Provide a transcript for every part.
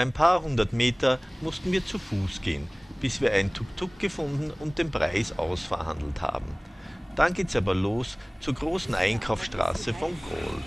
Ein paar hundert Meter mussten wir zu Fuß gehen, bis wir ein Tuk-Tuk gefunden und den Preis ausverhandelt haben. Dann geht's aber los zur großen Einkaufsstraße von Duft.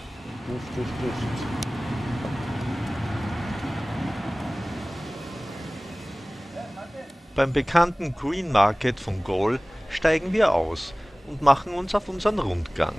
Beim bekannten Green Market von Gol steigen wir aus und machen uns auf unseren Rundgang.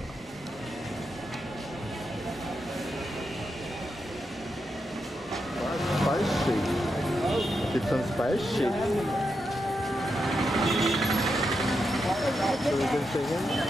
Então esse pai é chique.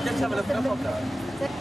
Deixa eu ver se eu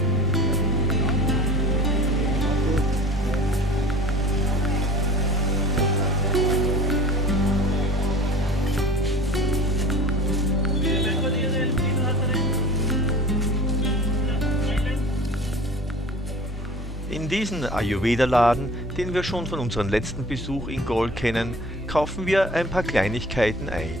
In diesen Ayurveda-Laden, den wir schon von unserem letzten Besuch in Gol kennen, kaufen wir ein paar Kleinigkeiten ein.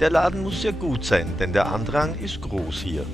Der Laden muss sehr gut sein, denn der Andrang ist groß hier.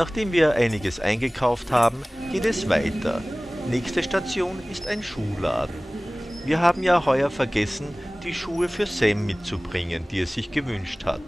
Nachdem wir einiges eingekauft haben, geht es weiter. Nächste Station ist ein Schuhladen. Wir haben ja heuer vergessen, die Schuhe für Sam mitzubringen, die er sich gewünscht hat.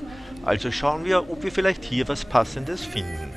Also schauen wir, ob wir vielleicht hier was Passendes finden.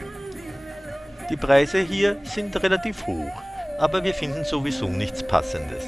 Die Preise hier sind relativ hoch, aber wir finden sowieso nichts Passendes.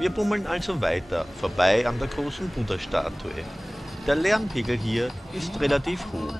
Wir bummeln also weiter, vorbei an der großen Buddha-Statue. Der Lärmpegel hier ist relativ hoch.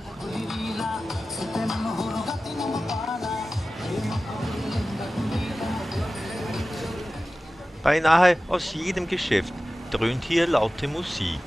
Beinahe aus jedem Geschäft dröhnt hier laute Musik.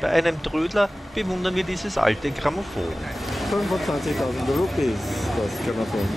Bei einem Trödler bewundern wir dieses alte Grammophon. 25.000 Rupees, das Grammophon.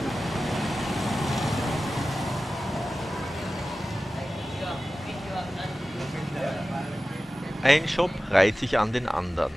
Ein Shop reiht sich an den anderen.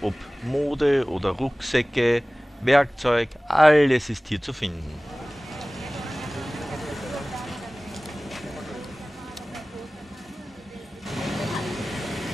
Ob Mode oder Rucksäcke, Werkzeug, alles ist hier zu finden.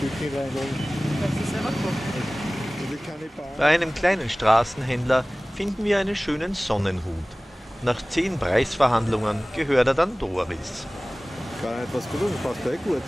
Gut. Kann. Bei einem kleinen Straßenhändler finden wir einen schönen Sonnenhut. Nach zehn Preisverhandlungen gehört er dann Doris. Gar nicht was gut, das passt eh gut.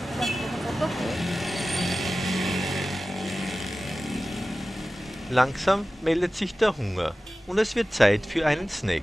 Langsam meldet sich der Hunger und es wird Zeit für einen Snack.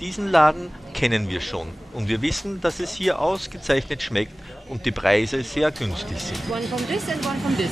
Diesen Laden kennen wir schon und wir wissen, dass es hier ausgezeichnet schmeckt und die Preise sehr günstig sind. One from this and one from this.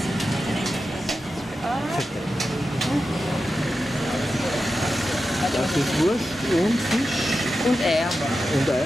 Das ist Wurst und Fisch Und Eier. und Ei.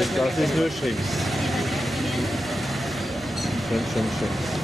Und das ist nur Shrimps. Shrimps, Shrimps, Shrimps.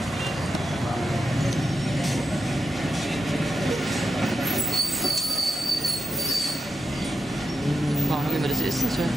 Das essen sollen.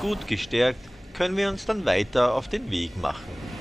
Gut gestärkt können wir uns dann weiter auf den Weg machen.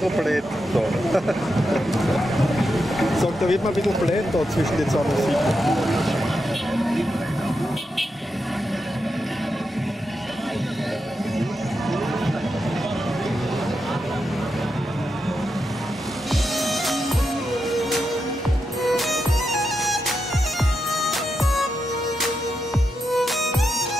bisschen blöd. So. Sagt, da wird man ein bisschen blöd da zwischen den zwei Musiken.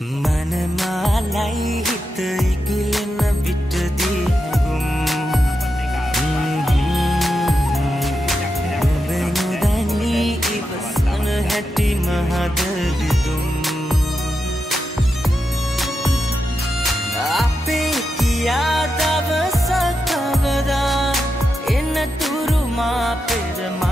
My nơi mà lấy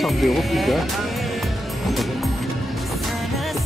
350가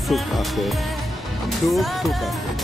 툭툭 앞에 툭툭 앞에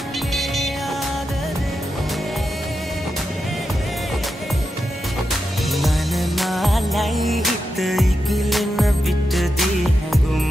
මනමාලයි හිත ඉකිලෙන පිටදී හැඟුම්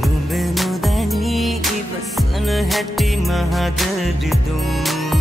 නුඹ නොදැනී ඉවසන හැටි මහද රිදුම්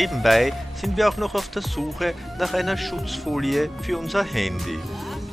nebenbei sind wir auch noch auf der Suche nach einer Schutzfolie für unser Handy.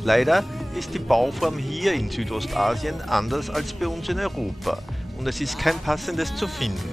Leider ist die Bauform hier in Südostasien anders als bei uns in Europa und es ist kein passendes zu finden.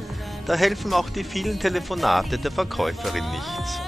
Da helfen auch die vielen Telefonate der Verkäuferin nichts.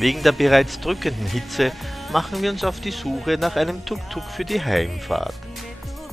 Wegen der bereits drückenden Hitze machen wir uns auf die Suche nach einem Tuk-Tuk für die Heimfahrt.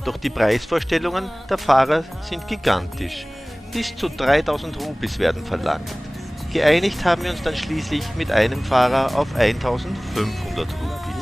Doch die Preisvorstellungen der Fahrer sind gigantisch. Bis zu 3000 Rupis werden verlangt. Geeinigt haben wir uns dann schließlich mit einem Fahrer auf 1500 Rupis.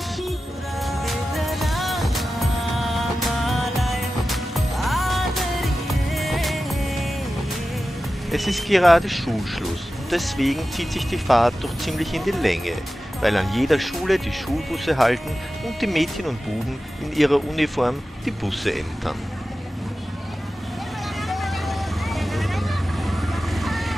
Es ist gerade Schulschluss und deswegen zieht sich die Fahrt doch ziemlich in die Länge, weil an jeder Schule die Schulbusse halten und die Mädchen und Buben in ihrer Uniform die Busse entern.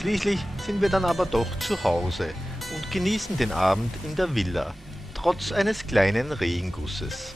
Schließlich sind wir dann aber doch zu Hause und genießen den Abend in der Villa, trotz eines kleinen Regengusses.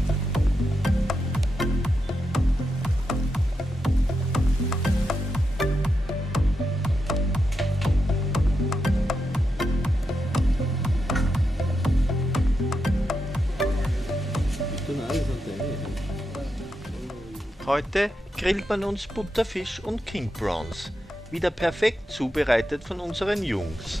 Heute grillt man uns Butterfisch und King Prawns, wieder perfekt zubereitet von unseren Jungs.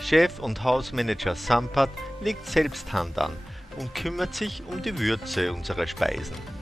Chef und Hausmanager Sampat legt selbst Hand an und kümmert sich um die Würze unserer Speisen.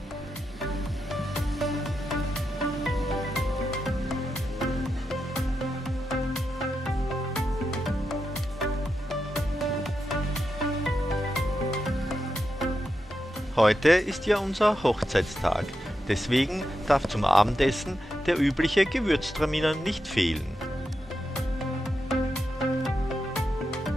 Heute ist ja unser Hochzeitstag, deswegen darf zum Abendessen der übliche Gewürztraminer nicht fehlen.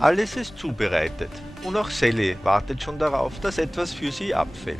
Alles ist zubereitet und auch Sally wartet schon darauf, dass etwas für sie abfällt.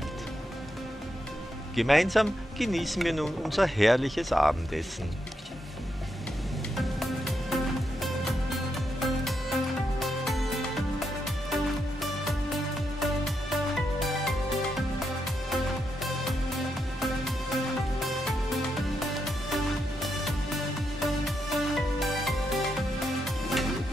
Gemeinsam genießen wir nun unser herrliches Abendessen.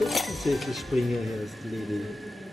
Du kannst ja doch